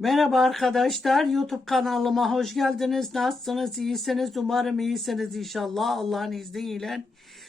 Merhaba arkadaşlar. YouTube kanalıma hoş geldiniz. Nasılsınız? İyisiniz. Umarım iyisiniz inşallah. Allah'ın izniyle.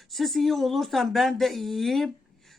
Siz iyi olursan ben de iyiyim.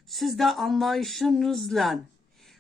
Siz de anlayışınızla,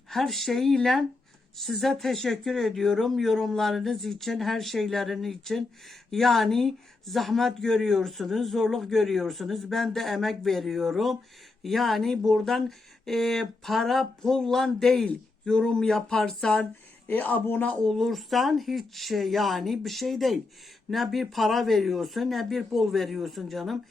her şeyiyle size teşekkür ediyorum. Yorumlarınız için, her şeylerin için. Yani zahmet görüyorsunuz, zorluk görüyorsunuz. Ben de emek veriyorum. Yani buradan e, para pulla değil yorum yaparsan, e, abone olursan hiç şey, yani bir şey değil. Ne bir para veriyorsun ne bir pul veriyorsun canım.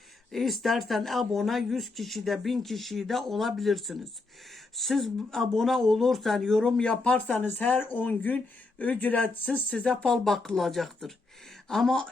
E, istersen abone 100 kişi de 1000 kişi de olabilirsiniz. Siz abone olursan yorum yaparsanız her 10 gün ücretsiz size fal bakılacaktır. Ama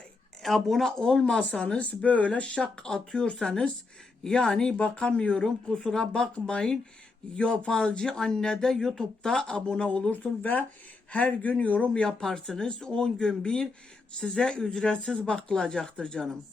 abone olmasanız böyle şak atıyorsanız yani bakamıyorum kusura bakmayın. Yo, falcı anne de YouTube'da abone olursun ve her gün yorum yaparsınız. 10 gün bir size ücretsiz bakılacaktır canım.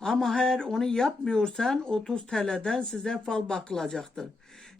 Ama her onu yapmıyorsan 30 TL'den size fal bakılacaktır.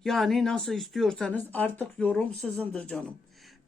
Yani nasıl istiyorsanız artık yorum sizindir canım.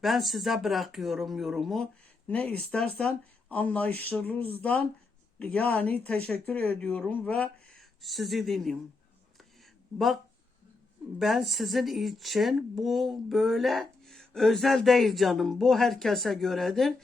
Ben size bırakıyorum yorumu. Ne istersen anlayışınızdan yani teşekkür ediyorum ve sizi dinleyeyim. Bak ben sizin için bu böyle özel değil canım. Bu herkese göredir.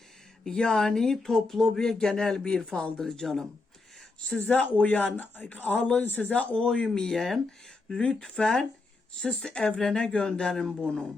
Yani toplu bir genel bir faldır canım. Size uyan, alın size uymayan lütfen siz evrene gönderin bunu.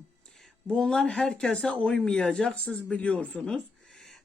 Bunlar herkese uymayacak siz biliyorsunuz.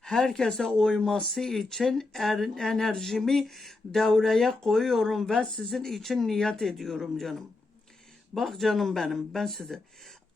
Herkese uyması için er- enerjimi devreye koyuyorum ve sizin için niyet ediyorum canım. Bak canım benim ben size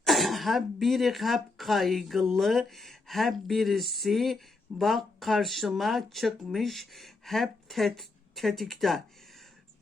hep biri hep kaygılı hep birisi bak karşıma çıkmış hep tet- tetikte.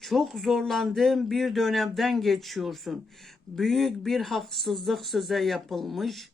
Çok zorlandığım bir dönemden geçiyorsun. Büyük bir haksızlık size yapılmış.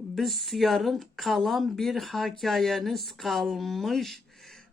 Biz yarın kalan bir hikayeniz kalmış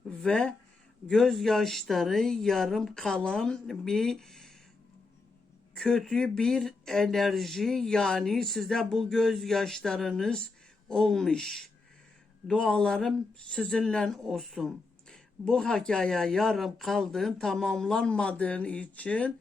ve gözyaşları yarım kalan bir kötü bir enerji yani size bu gözyaşlarınız olmuş. Dualarım sizinle olsun. Bu hikaye yarım kaldığın, tamamlanmadığın için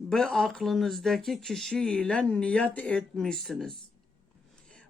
bu aklınızdaki kişiyle niyet etmişsiniz.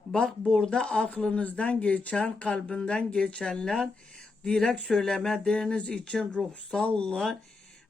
Bak burada aklınızdan geçen, kalbinden geçenler direkt söylemediğiniz için ruhsalla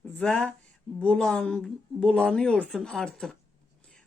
ve bulan, bulanıyorsun artık.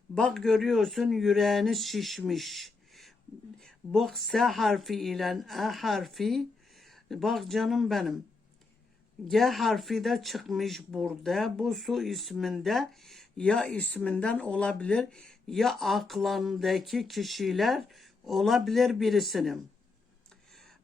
Bak görüyorsun yüreğiniz şişmiş. Bak S harfi ile E harfi. Bak canım benim. G harfi de çıkmış burada. Bu su isminde ya isminden olabilir ya aklındaki kişiler olabilir birisinin.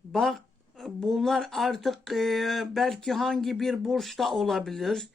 Bak bunlar artık e, belki hangi bir burçta olabilir.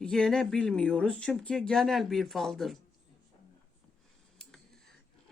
Yine bilmiyoruz. Çünkü genel bir faldır.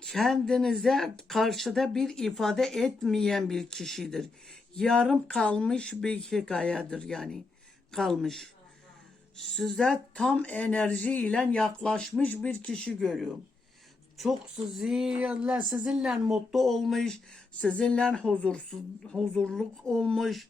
Kendinize karşıda bir ifade etmeyen bir kişidir. Yarım kalmış bir hikayedir yani. Kalmış. Size tam enerji ile yaklaşmış bir kişi görüyorum. Çok sizinle, sizinle mutlu olmuş, sizinle huzursuz, huzurluk olmuş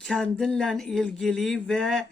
kendinle ilgili ve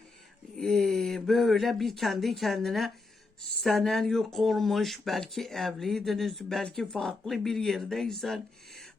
e, böyle bir kendi kendine senaryo kurmuş. Belki evliydiniz, belki farklı bir yerdeysen,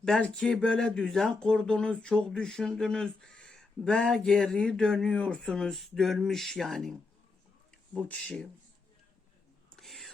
belki böyle düzen kurdunuz, çok düşündünüz ve geri dönüyorsunuz. Dönmüş yani bu kişi.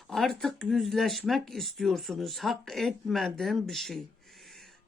Artık yüzleşmek istiyorsunuz. Hak etmediğin bir şey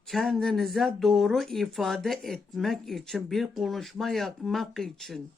kendinize doğru ifade etmek için, bir konuşma yapmak için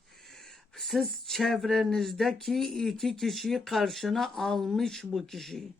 siz çevrenizdeki iki kişiyi karşına almış bu kişi.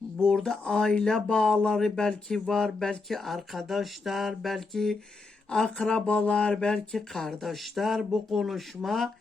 Burada aile bağları belki var, belki arkadaşlar, belki akrabalar, belki kardeşler. Bu konuşma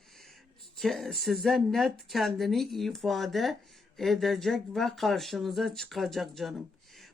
size net kendini ifade edecek ve karşınıza çıkacak canım.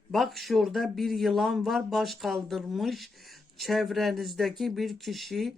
Bak şurada bir yılan var baş kaldırmış. Çevrenizdeki bir kişi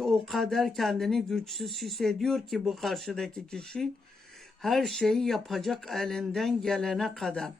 o kadar kendini güçsüz hissediyor ki bu karşıdaki kişi her şeyi yapacak elinden gelene kadar.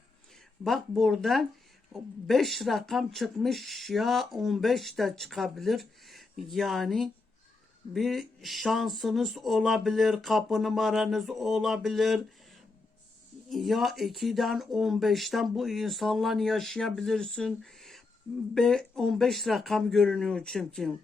Bak buradan 5 rakam çıkmış ya 15 de çıkabilir. Yani bir şansınız olabilir, kapı numaranız olabilir. Ya 2'den 15'ten bu insanla yaşayabilirsin. Ve 15 rakam görünüyor çünkü.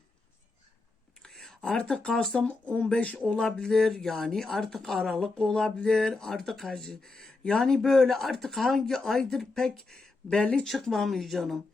Artık Kasım 15 olabilir. Yani artık Aralık olabilir. Artık şey. Yani böyle artık hangi aydır pek belli çıkmamış canım.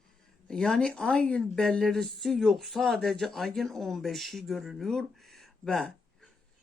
Yani ayın belirlisi yok. Sadece ayın 15'i görünüyor ve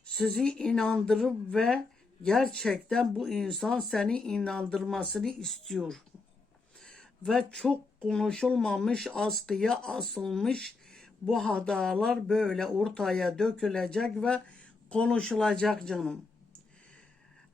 sizi inandırıp ve gerçekten bu insan seni inandırmasını istiyor. Ve çok konuşulmamış, askıya asılmış bu hatalar böyle ortaya dökülecek ve konuşulacak canım.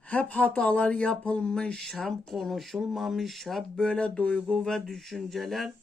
Hep hatalar yapılmış, hem konuşulmamış, hep böyle duygu ve düşünceler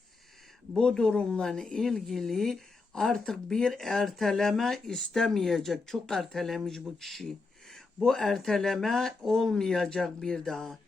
bu durumla ilgili artık bir erteleme istemeyecek. Çok ertelemiş bu kişi. Bu erteleme olmayacak bir daha.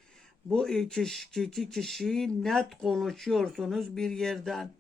Bu iki, iki kişi net konuşuyorsunuz bir yerden.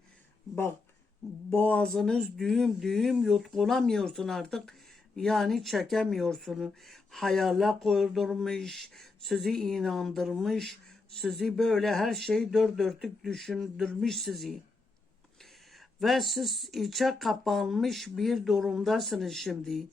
Bak boğazınız düğüm düğüm yutkunamıyorsun artık. Yani çekemiyorsunuz. Hayale koydurmuş, sizi inandırmış, sizi böyle her şey dört dörtlük düşündürmüş sizi. Ve siz içe kapanmış bir durumdasınız şimdi.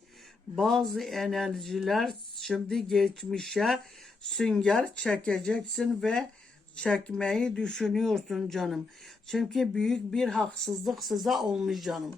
Bazı enerjiler şimdi geçmişe sünger çekeceksin ve çekmeyi düşünüyorsun canım. Çünkü büyük bir haksızlık size olmuş canım.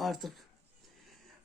Artık.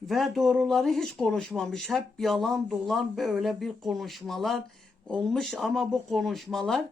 Ve doğruları hiç konuşmamış. Hep yalan dolan böyle bir konuşmalar olmuş ama bu konuşmalar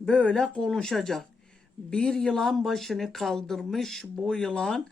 böyle konuşacak. Bir yılan başını kaldırmış bu yılan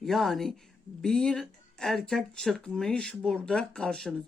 yani bir erkek çıkmış burada karşınız.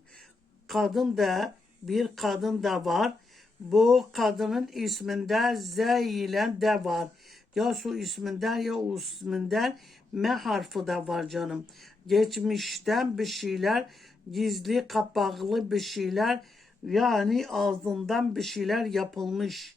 Kadın da bir kadın da var. Bu kadının isminde Z ile de var. Ya su isminden ya o isminden M harfi de var canım. Geçmişten bir şeyler, gizli kapaklı bir şeyler yani ağzından bir şeyler yapılmış.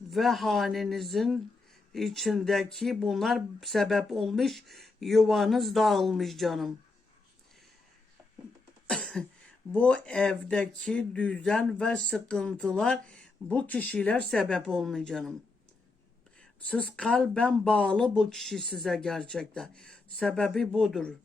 Ve hanenizin içindeki bunlar sebep olmuş. Yuvanız dağılmış canım. bu evdeki düzen ve sıkıntılar bu kişiler sebep olmuş canım. Siz kalben bağlı bu kişi size gerçekten. Sebebi budur.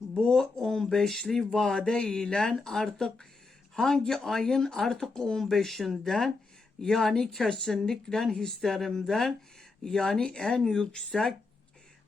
Bu 15'li vade ile artık hangi ayın artık 15'inden yani kesinlikle hislerimden yani en yüksek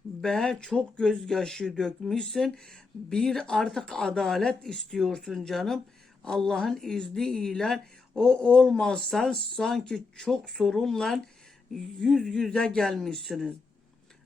ve çok gözyaşı dökmüşsün. Bir artık adalet istiyorsun canım. Allah'ın izniyle o olmazsa sanki çok sorunla yüz yüze gelmişsiniz.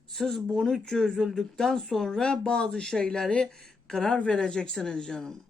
Siz bunu çözüldükten sonra bazı şeyleri karar vereceksiniz canım.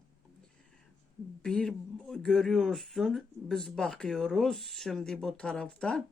Bir görüyorsun biz bakıyoruz şimdi bu taraftan.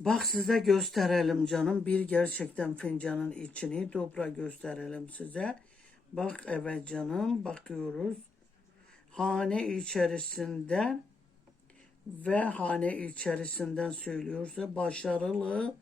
Bak size gösterelim canım. Bir gerçekten fincanın içini dobra gösterelim size. Bak evet canım bakıyoruz. Hane içerisinden ve hane içerisinden söylüyorsa başarılı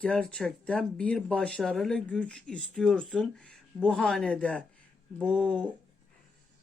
gerçekten bir başarılı güç istiyorsun bu hanede. Bu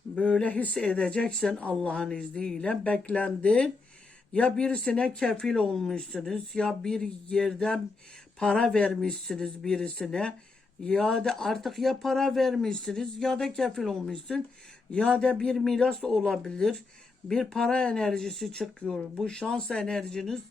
böyle hissedeceksin Allah'ın izniyle. Beklendin ya birisine kefil olmuşsunuz ya bir yerden para vermişsiniz birisine ya da artık ya para vermişsiniz ya da kefil olmuşsun ya da bir miras olabilir. Bir para enerjisi çıkıyor. Bu şans enerjiniz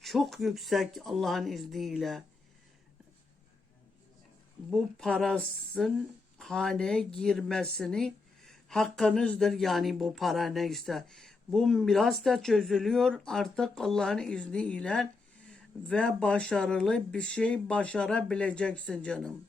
çok yüksek Allah'ın izniyle. Bu parasın haneye girmesini hakkınızdır yani bu para neyse. Bu miras da çözülüyor artık Allah'ın izniyle ve başarılı bir şey başarabileceksin canım.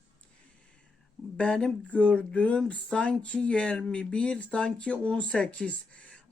Benim gördüğüm sanki 21, sanki 18.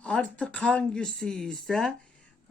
Artık hangisi ise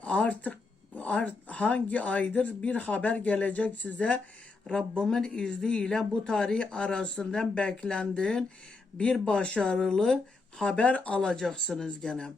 artık art, hangi aydır bir haber gelecek size. Rabbimin izniyle bu tarih arasından beklendiğin bir başarılı haber alacaksınız gene.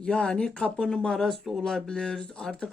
Yani kapı numarası olabilir artık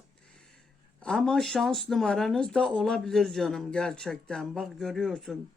ama şans numaranız da olabilir canım gerçekten. Bak görüyorsun.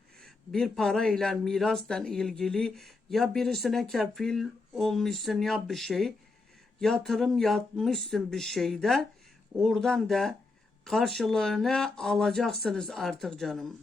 Bir para ile mirasla ilgili ya birisine kefil olmuşsun ya bir şey. Yatırım yapmışsın bir şeyde. Oradan da karşılığını alacaksınız artık canım.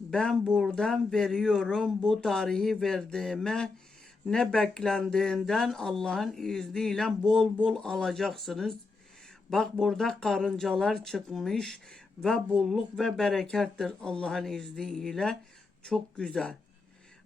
Ben buradan veriyorum bu tarihi verdiğime ne beklendiğinden Allah'ın izniyle bol bol alacaksınız. Bak burada karıncalar çıkmış ve bolluk ve berekettir Allah'ın izniyle. Çok güzel.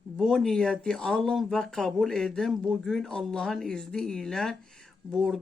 Bu niyeti alın ve kabul edin. Bugün Allah'ın izniyle bol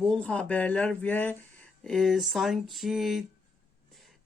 bol, haberler ve e, sanki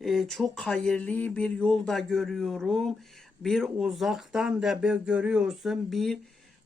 e, çok hayırlı bir yolda görüyorum. Bir uzaktan da bir görüyorsun bir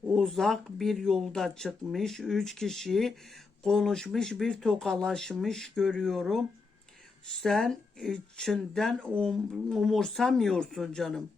uzak bir yolda çıkmış. Üç kişi konuşmuş bir tokalaşmış görüyorum. Sen içinden um, umursamıyorsun canım.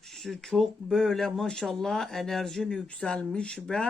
Şu çok böyle maşallah enerjin yükselmiş ve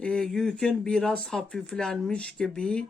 e, yükün biraz hafiflenmiş gibi.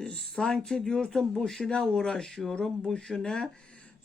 E, sanki diyorsun boşuna uğraşıyorum, boşuna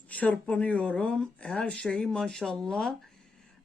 çırpınıyorum. Her şeyi maşallah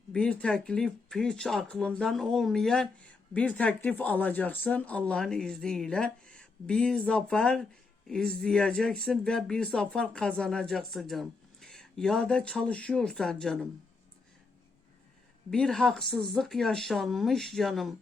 bir teklif hiç aklından olmayan bir teklif alacaksın Allah'ın izniyle. Bir zafer izleyeceksin ve bir zafer kazanacaksın canım. Ya da çalışıyorsan canım. Bir haksızlık yaşanmış canım.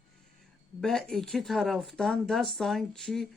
Ve iki taraftan da sanki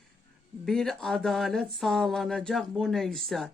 bir adalet sağlanacak bu neyse.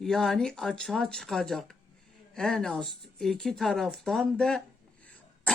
Yani açığa çıkacak. En az iki taraftan da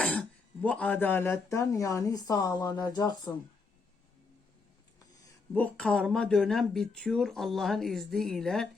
bu adaletten yani sağlanacaksın. Bu karma dönem bitiyor Allah'ın izniyle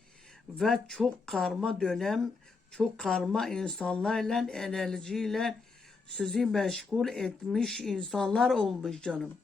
ve çok karma dönem, çok karma insanlarla, enerjiyle sizi meşgul etmiş insanlar olmuş canım.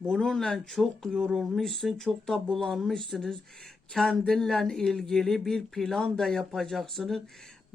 Bununla çok yorulmuşsun, çok da bulanmışsınız. Kendinle ilgili bir plan da yapacaksınız.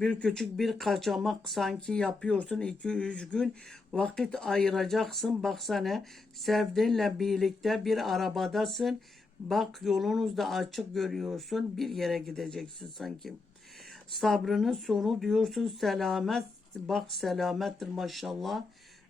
Bir küçük bir kaçamak sanki yapıyorsun. 2-3 gün vakit ayıracaksın. Baksana sevdiğinle birlikte bir arabadasın. Bak yolunuz da açık görüyorsun. Bir yere gideceksin sanki. Sabrının sonu diyorsun selamet. Bak selamettir maşallah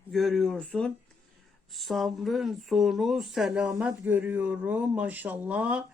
görüyorsun. Sabrın sonu selamet görüyorum maşallah.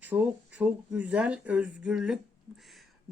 Çok çok güzel özgürlük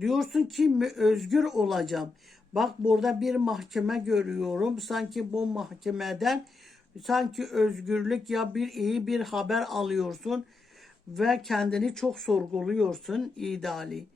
Diyorsun ki özgür olacağım. Bak burada bir mahkeme görüyorum. Sanki bu mahkemeden sanki özgürlük ya bir iyi bir haber alıyorsun ve kendini çok sorguluyorsun ideali.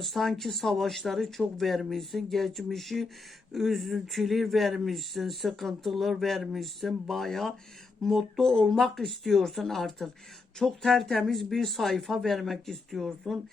Sanki savaşları çok vermişsin, geçmişi üzüntüler vermişsin, sıkıntılar vermişsin, baya mutlu olmak istiyorsun artık. Çok tertemiz bir sayfa vermek istiyorsun.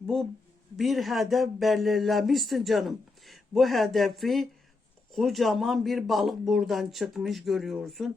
Bu bir hedef belirlemişsin canım. Bu hedefi kocaman bir balık buradan çıkmış görüyorsun.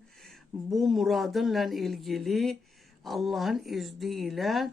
Bu muradınla ilgili Allah'ın izniyle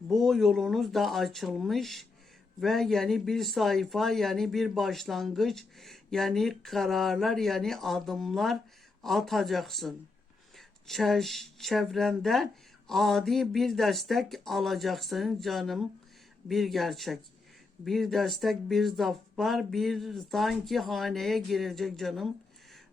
bu yolunuz da açılmış ve yeni bir sayfa, yani bir başlangıç, yani kararlar, yani adımlar atacaksın. Çevrenden adi bir destek alacaksın canım bir gerçek. Bir destek, bir zafer, bir sanki haneye girecek canım.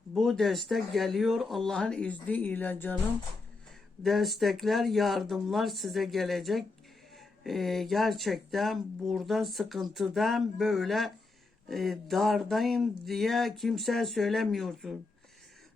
Bu destek geliyor Allah'ın izniyle canım. Destekler, yardımlar size gelecek. Ee, gerçekten buradan sıkıntıdan böyle e, dardayım diye kimseye söylemiyorsun.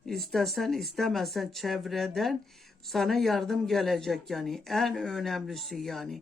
İstesen istemesen çevreden sana yardım gelecek yani. En önemlisi yani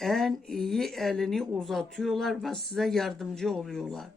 en iyi elini uzatıyorlar ve size yardımcı oluyorlar.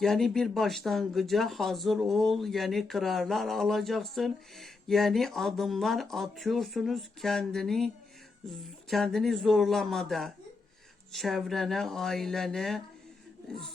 Yani bir başlangıca hazır ol, yeni kararlar alacaksın, yeni adımlar atıyorsunuz kendini kendini zorlamada. Çevrene, ailene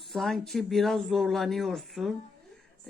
sanki biraz zorlanıyorsun.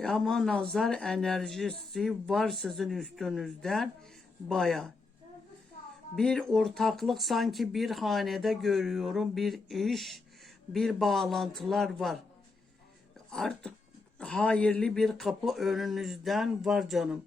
Ama nazar enerjisi var sizin üstünüzden baya bir ortaklık sanki bir hanede görüyorum. Bir iş, bir bağlantılar var. Artık hayırlı bir kapı önünüzden var canım.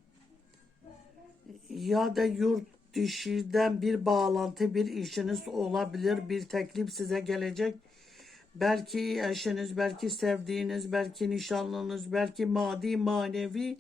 ya da yurt dışından bir bağlantı, bir işiniz olabilir, bir teklif size gelecek. Belki eşiniz, belki sevdiğiniz, belki nişanlınız, belki maddi, manevi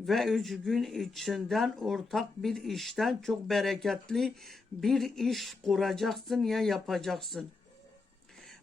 ve üç gün içinden ortak bir işten çok bereketli bir iş kuracaksın ya yapacaksın.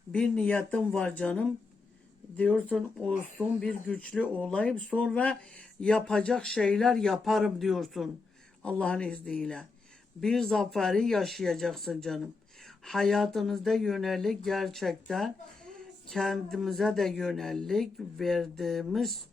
Bir niyetim var canım. Diyorsun olsun bir güçlü olayım sonra yapacak şeyler yaparım diyorsun Allah'ın izniyle. Bir zaferi yaşayacaksın canım. Hayatınızda yönelik gerçekten kendimize de yönelik verdiğimiz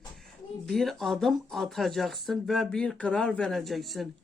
bir adım atacaksın ve bir karar vereceksin.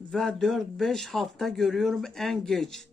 Ve 4-5 hafta görüyorum en geç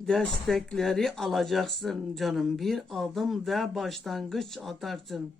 destekleri alacaksın canım. Bir adım da başlangıç atarsın.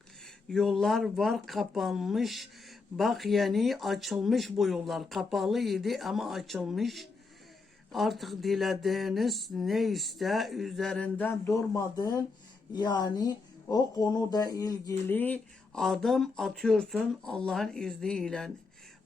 Yollar var kapanmış. Bak yeni açılmış bu yollar. Kapalıydı ama açılmış. Artık dilediğiniz neyse üzerinden durmadığın yani o konuda ilgili adım atıyorsun Allah'ın izniyle.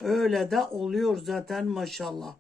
Öyle de oluyor zaten maşallah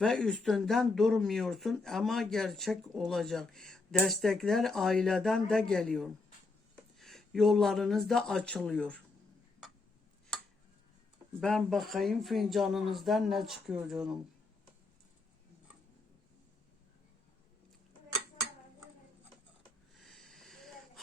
ve üstünden durmuyorsun ama gerçek olacak. Destekler aileden de geliyor. Yollarınız da açılıyor. Ben bakayım fincanınızdan ne çıkıyor canım.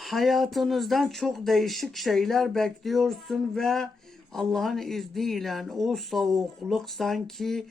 Hayatınızdan çok değişik şeyler bekliyorsun ve Allah'ın izniyle o soğukluk sanki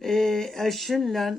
e, eşinle,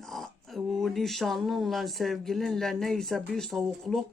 nişanlınla, sevgilinle neyse bir soğukluk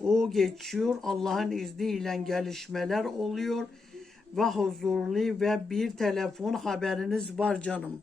o geçiyor. Allah'ın izniyle gelişmeler oluyor ve huzurlu ve bir telefon haberiniz var canım.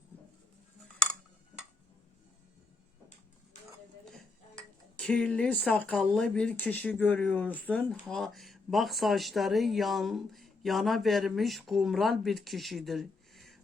Kirli sakallı bir kişi görüyorsun. Ha, bak saçları yan, yana vermiş kumral bir kişidir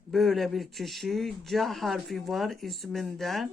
böyle bir kişi. C harfi var isminden.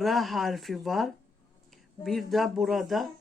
R harfi var. Bir de burada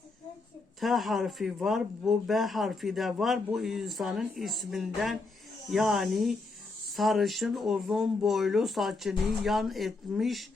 T harfi var. Bu B harfi de var. Bu insanın isminden yani sarışın uzun boylu saçını yan etmiş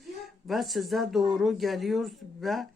ve size doğru geliyor ve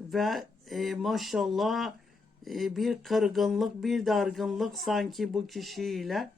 ve e, maşallah e, bir kırgınlık bir dargınlık sanki bu kişiyle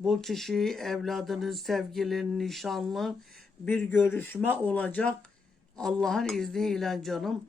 bu kişi evladınız, sevgilin, nişanlı bir görüşme olacak. Allah'ın izniyle canım.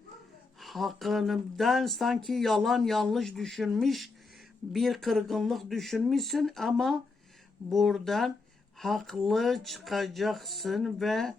Hakkından sanki yalan yanlış düşünmüş bir kırgınlık düşünmüşsün ama buradan haklı çıkacaksın ve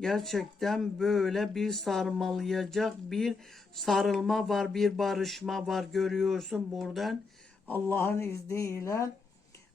gerçekten böyle bir sarmalayacak bir sarılma var, bir barışma var görüyorsun buradan Allah'ın izniyle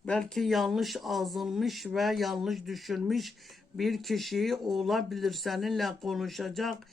belki yanlış azılmış ve yanlış düşünmüş bir kişi olabilir seninle konuşacak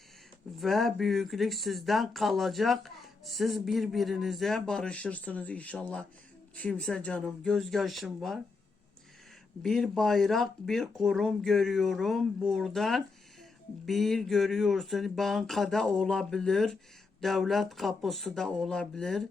ve büyüklük sizden kalacak. Siz birbirinize barışırsınız inşallah. Kimse canım gözyaşım var. Bir bayrak, bir kurum görüyorum buradan. Bir görüyorsun bankada olabilir, devlet kapısı da olabilir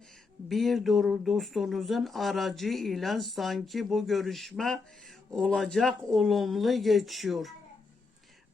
bir doğru dostunuzun aracı ile sanki bu görüşme olacak olumlu geçiyor.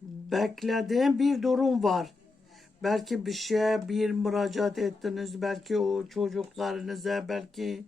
Beklediğim bir durum var. Belki bir şeye bir müracaat ettiniz, belki o çocuklarınıza, belki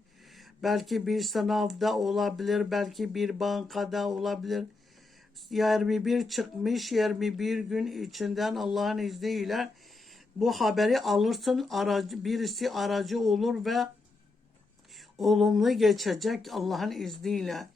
belki bir sınavda olabilir, belki bir bankada olabilir. 21 çıkmış 21 gün içinden Allah'ın izniyle bu haberi alırsın aracı birisi aracı olur ve olumlu geçecek Allah'ın izniyle.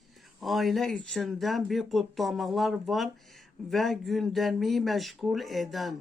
Aile içinden bir kutlamalar var ve gündemi meşgul eden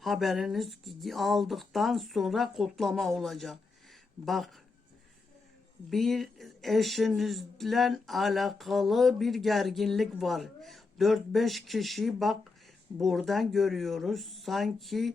haberiniz aldıktan sonra kutlama olacak. Bak bir eşinizle alakalı bir gerginlik var. 4-5 kişi bak buradan görüyoruz. Sanki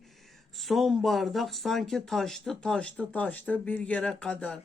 Son bardak sanki taştı taştı taştı bir yere kadar.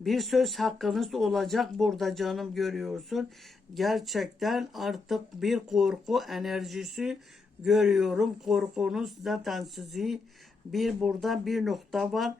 Bir söz hakkınız olacak burada canım görüyorsun. Gerçekten artık bir korku enerjisi görüyorum. Korkunuz zaten sizi bir burada bir nokta var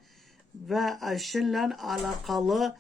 ve eşinle alakalı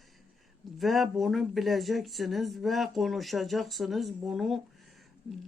ve bunu bileceksiniz ve konuşacaksınız bunu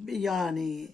yani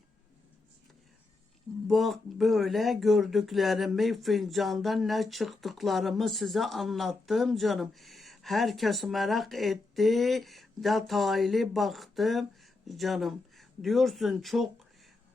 bak böyle gördüklerimi fincandan ne çıktıklarımı size anlattım canım. Herkes merak etti. Detaylı baktım canım. Diyorsun çok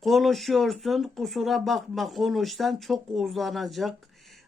konuşuyorsun kusura bakma konuştan çok uzanacak.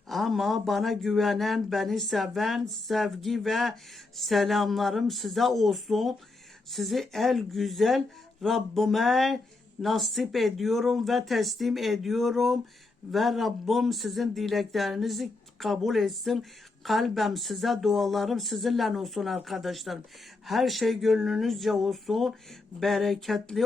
Ama bana güvenen, beni seven, sevgi ve selamlarım size olsun. Sizi el güzel Rabbime nasip ediyorum ve teslim ediyorum. Ve Rabbim sizin dileklerinizi kabul etsin. Kalbim size dualarım sizinle olsun arkadaşlarım. Her şey gönlünüzce olsun. Bereketli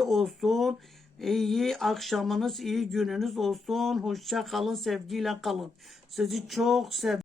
olsun. İyi akşamınız, iyi gününüz olsun. Hoşça kalın, sevgiyle kalın. Sizi çok seviyorum.